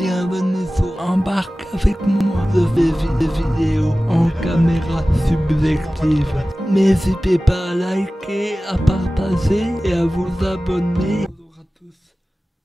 Bienvenue sur Embarque avec moi. Je fais des vidéos en caméra subjective. N'hésitez pas à liker, à partager et à vous abonner. Bonjour à tous,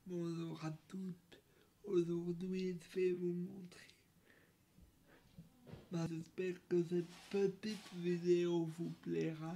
bonjour à toutes. Aujourd'hui, je vais vous montrer. Bah, J'espère que cette petite vidéo vous plaira.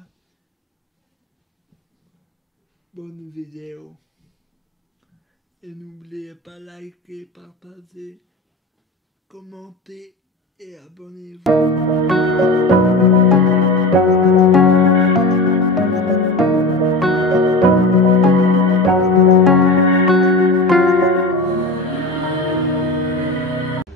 Bonne vidéo. Et n'oubliez pas liker, partager, commenter et abonnez-vous.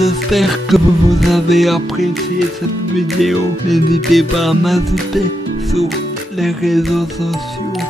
J'espère que vous avez apprécié cette vidéo. N'hésitez pas à m'ajouter sur les réseaux sociaux.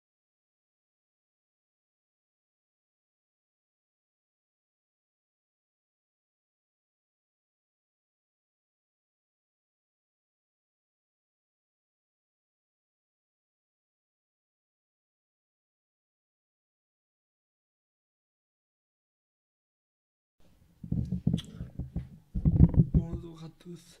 Tous,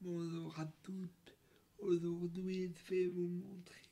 bonjour à toutes. Aujourd'hui, je vais vous montrer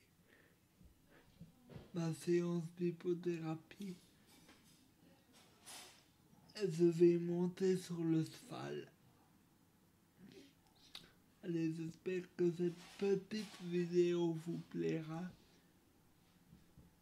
ma séance d'hypothérapie. Je vais monter sur le cheval. Allez, j'espère que cette petite vidéo vous plaira.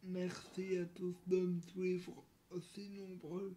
Merci à tous de me suivre aussi nombreux.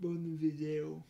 Bonne vidéo.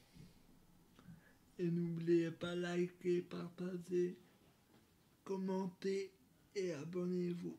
Et n'oubliez pas liker, partager, commenter et abonnez-vous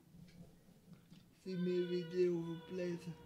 si mes vidéos vous plaisent.